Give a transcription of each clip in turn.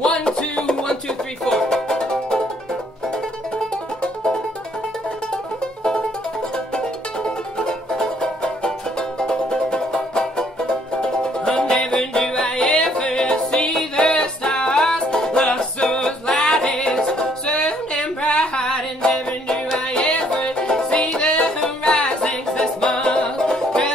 One, two,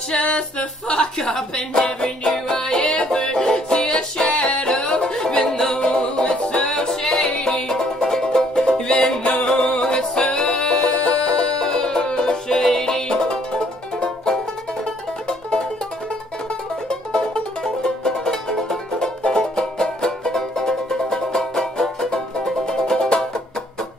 shuts the fuck up. And never knew I ever see a shadow. Even though it's so shady. Even though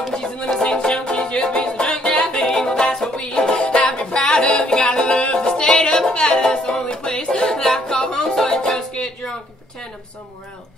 broken cheese and limousines, junkies, just beats, and drunk driving. Well, that's what we have to be proud of. You gotta love the state of Nevada. That's the only place that I call home, so I just get drunk and pretend I'm somewhere else.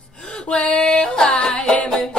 Well, I am in